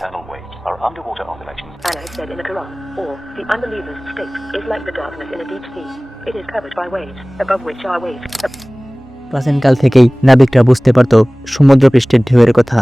eternal wait are underwater oscillations Allah said in the Quran, or the unbeliever's state is like the darkness in a deep sea. It is covered by waves, above which are waves. প্রাচীনকাল থেকেই নাবিকরা বুঝতে পারত সমুদ্রপৃষ্ঠের ঢেউয়ের কথা।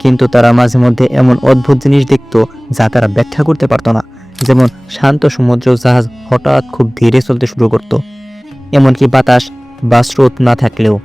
কিন্তু তারা মাঝে মধ্যে এমন অদ্ভুত জিনিস দেখত যা তারা ব্যাখ্যা করতে পারত না। যেমন শান্ত সমুদ্র জাহাজ হঠাৎ খুব ধীরে চলতে শুরু করত। এমনকি বাতাস বা স্রোত না থাকলেও।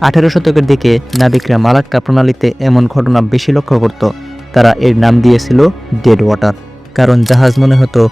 আঠেরো শতকের দিকে নাবিকরা মালাক্কা প্রণালীতে এমন ঘটনা বেশি লক্ষ্য করত। তারা এর নাম দিয়েছিল ডেড ওয়াটার কারণ জাহাজ মনে হতো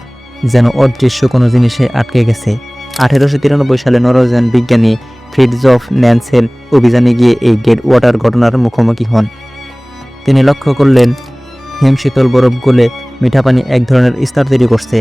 যেন অদৃশ্য কোনো জিনিসে আটকে গেছে। আঠেরোশো তিরানব্বই সালে নরওয়েজিয়ান বিজ্ঞানী ফ্রিডজ অফ ন্যানসেন অভিযানে গিয়ে এই ডেড ওয়াটার ঘটনার মুখোমুখি হন। তিনি লক্ষ্য করলেন হিমশীতল বরফ গলে মিঠা পানি এক ধরনের স্তর তৈরি করছে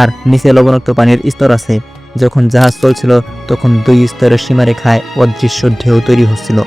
আর নিচে লবণাক্ত পানির স্তর আছে। যখন জাহাজ চলছিল, তখন দুই স্তরের সীমারেখায় অদৃশ্য ঢেউ তৈরি হচ্ছিল,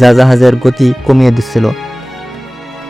যা জাহাজের গতি কমিয়ে দিচ্ছিল।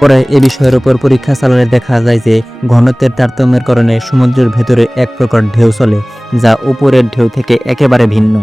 পরে এ বিষয়ের উপর পরীক্ষা চালালে দেখা যায় যে ঘনত্বের তারতম্যের কারণে সমুদ্রের ভেতরে এক প্রকার ঢেউ চলে, যা উপরের ঢেউ থেকে একেবারে ভিন্ন।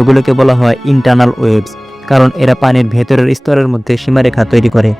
এগুলোকে বলা হয় ইন্টারনাল ওয়েভস কারণ এরা পানির ভেতরের স্তরের মধ্যে সীমারেখা তৈরি করে।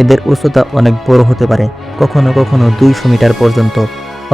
এদের উচ্চতা অনেক বড় হতে পারে, কখনো কখনো দুইশো মিটার পর্যন্ত।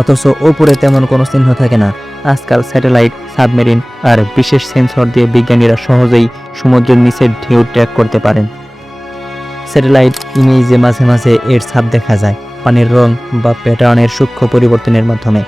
অথচ ওপরে তেমন কোনো চিহ্ন থাকে না। আজকাল স্যাটেলাইট, সাবমেরিন আর বিশেষ সেন্সর দিয়ে বিজ্ঞানীরা সহজেই সমুদ্রের নিচের ঢেউ ট্র্যাক করতে পারেন। স্যাটেলাইট ইমেজে মাঝে মাঝে এর ছাপ দেখা যায়, পানির রং বা প্যাটার্নের সূক্ষ্ম পরিবর্তনের মাধ্যমে।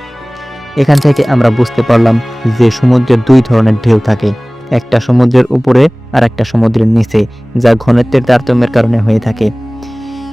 এখান থেকে আমরা বুঝতে পারলাম যে সমুদ্রের দুই ধরনের ঢেউ থাকে, একটা সমুদ্রের উপরে আর একটা সমুদ্রের নিচে, যা ঘনত্বের তারতম্যের কারণে হয়ে থাকে।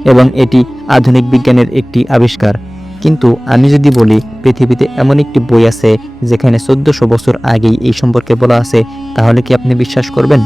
এবং এটি আধুনিক বিজ্ঞানের একটি আবিষ্কার। কিন্তু আমি যদি বলি, পৃথিবীতে এমন একটি বই আছে, যেখানে চোদ্দশো বছর আগেই এই সম্পর্কে বলা আছে, তাহলে কি আপনি বিশ্বাস করবেন?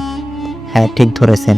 হ্যাঁ ঠিক ধরেছেন।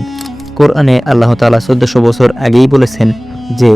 কোরআনে আল্লাহ তাআলা চোদ্দশো বছর আগেই বলেছেন যে,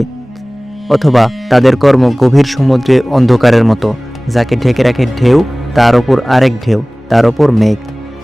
অথবা তাদের কর্ম গভীর সমুদ্রে অন্ধকারের মতো, যাকে ঢেকে রাখে ঢেউ, তার ওপর আরেক ঢেউ, তার ওপর মেঘ।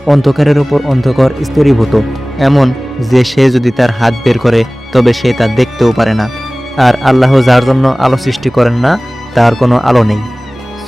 অন্ধকারের ওপর অন্ধকার স্তরীভূত এমন যে সে যদি তার হাত বের করে, তবে সে তা দেখতেও পারে না। আর আল্লাহ যার জন্য আলো সৃষ্টি করেন না, তার কোনো আলো নেই।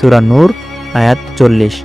সুরা নূর, আয়াত চল্লিশ।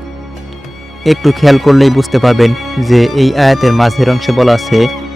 একটু খেয়াল করলেই বুঝতে পারবেন যে, এই আয়াতের মাঝের অংশে বলা আছে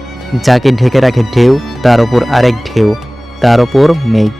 যাকে ঢেকে রাখে ঢেউ, তার ওপর আরেক ঢেউ, তার ওপর মেঘ।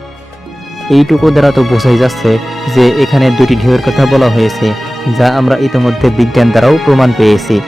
এইটুকু দ্বারা তো বোঝাই যাচ্ছে যে এখানে দুটি ঢেউয়ের কথা বলা হয়েছে, যা আমরা ইতিমধ্যে বিজ্ঞান দ্বারাও প্রমাণ পেয়েছি।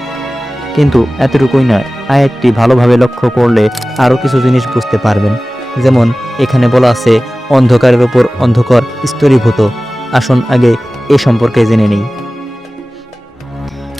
কিন্তু এতটুকুই নয় আয়াতটি ভালোভাবে লক্ষ্য করলে আরও কিছু জিনিস বুঝতে পারবেন। যেমন, এখানে বলা আছে, অন্ধকারের ওপর অন্ধকার স্তরীভূত। আসুন আগে এ সম্পর্কে জেনে নেই।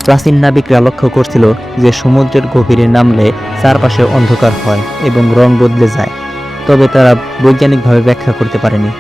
প্রাচীন নাবিকরা লক্ষ্য করছিল যে সমুদ্রের গভীরে নামলে চারপাশে অন্ধকার হয় এবং রং বদলে যায়। তবে তারা বৈজ্ঞানিকভাবে ব্যাখ্যা করতে পারেনি।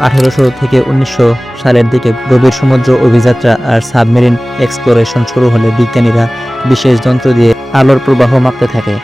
আঠেরোশো থেকে উনিশশো সালের দিকে গভীর সমুদ্র অভিযাত্রা আর সাবমেরিন এক্সপ্লোরেশন শুরু হলে বিজ্ঞানীরা বিশেষ যন্ত্র দিয়ে আলোর প্রবাহ মাপতে থাকে।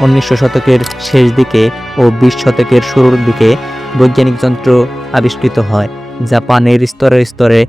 উনিশশো শতকের শেষ দিকে ও বিশ শতকের শুরুর দিকে বৈজ্ঞানিক যন্ত্র আবিষ্কৃত হয়। যা পানির স্তরে স্তরে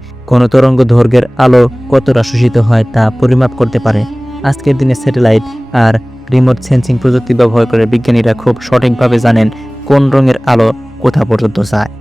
তরঙ্গ দৈর্ঘ্যের আলো কতটা শোষিত হয় তা পরিমাপ করতে পারে। আজকের দিনে স্যাটেলাইট আর রিমোট সেন্সিং প্রযুক্তি ব্যবহার করে বিজ্ঞানীরা খুব সঠিকভাবে জানেন কোন রঙের আলো কোথা পর্যন্ত যায়।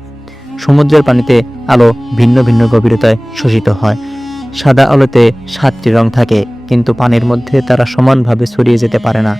সমুদ্রের পানিতে আলো ভিন্ন ভিন্ন গভীরতায় শোষিত হয়। সাদা আলোতে সাতটি রং থাকে, কিন্তু পানির মধ্যে তারা সমানভাবে ছড়িয়ে যেতে পারে না।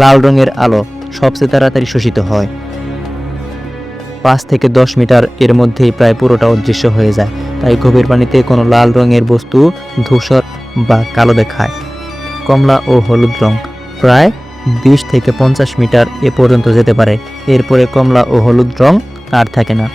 লাল রঙের আলো সবচেয়ে তাড়াতাড়ি শোষিত হয়। পাঁচ থেকে দশ মিটার এর মধ্যেই প্রায় পুরোটা অদৃশ্য হয়ে যায়। তাই গভীর পানিতে কোনো লাল রঙের বস্তু, ধূসর বা কালো দেখায়। কমলা ও হলুদ রং প্রায় বিশ থেকে পঞ্চাশ মিটার এ পর্যন্ত যেতে পারে। এরপরে কমলা ও হলুদ রং আর থাকে না।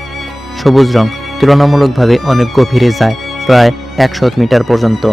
সবুজ রং তুলনামূলকভাবে অনেক গভীরে যায়, প্রায় একশো মিটার পর্যন্ত।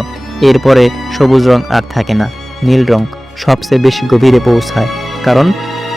এরপরে সবুজ রং আর থাকে না। নীল রং সবচেয়ে বেশি গভীরে পৌঁছায়, কারণ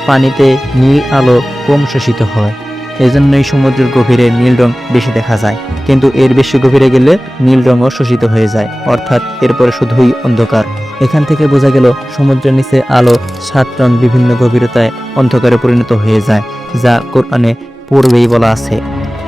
পানিতে নীল আলো কম শোষিত হয়। এজন্যই সমুদ্রের গভীরে নীল রং বেশি দেখা যায়। কিন্তু এর বেশি গভীরে গেলে নীল রঙও শোষিত হয়ে যায়। অর্থাৎ এরপরে শুধুই অন্ধকার। এখান থেকে বোঝা গেল, সমুদ্রের নিচে আলো সাত রং বিভিন্ন গভীরতায় অন্ধকারে পরিণত হয়ে যায়, যা কোরআনে পূর্বেই বলা আছে।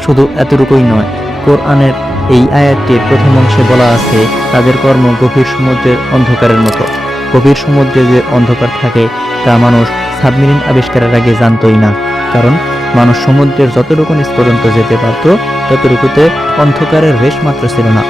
শুধু এতটুকুই নয়, কোরআনের এই আয়াতটির প্রথম অংশে বলা আছে, তাদের কর্ম গভীর সমুদ্রের অন্ধকারের মতো। গভীর সমুদ্রে যে অন্ধকার থাকে, তা মানুষ সাবমেরিন আবিষ্কারের আগে জানতই না। কারণ মানুষ সমুদ্রের যতটুকু নিচ পর্যন্ত যেতে পারত, ততটুকুতে অন্ধকারের রেশ মাত্র ছিল না।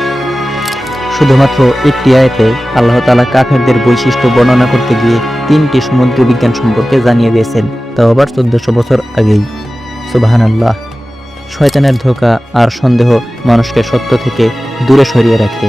শুধুমাত্র একটি আয়তে আল্লাহ তালা কাফেরদের বৈশিষ্ট্য বর্ণনা করতে গিয়ে তিনটি সমুদ্র বিজ্ঞান সম্পর্কে জানিয়ে দিয়েছেন। তাও আবার চোদ্দশো বছর আগেই। সুবাহান আল্লাহ শয়তানের ধোকা আর সন্দেহ মানুষকে সত্য থেকে দূরে সরিয়ে রাখে।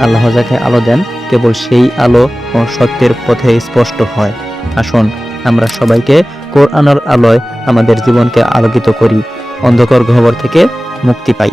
আল্লাহ যাকে আলো দেন, কেবল সেই আলো ও সত্যের পথে স্পষ্ট হয়। আসুন, আমরা সবাইকে কোরআনার আলোয় আমাদের জীবনকে আলোকিত করি। অন্ধকার ঘবর থেকে মুক্তি পাই।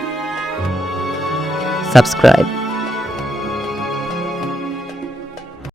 সাবস্ক্রাইব।